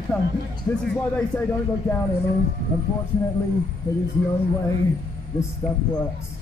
this is why they say don't look down, Emily. Unfortunately, it is the only way this stuff works.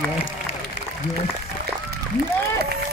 Yes, yes, yes!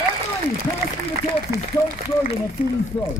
Emily, pass me the torches. Don't throw them. I've seen you throw.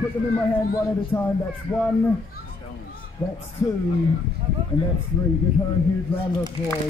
Put them in my hand one at a time. That's one. That's two. And that's three. Give her a huge round of applause.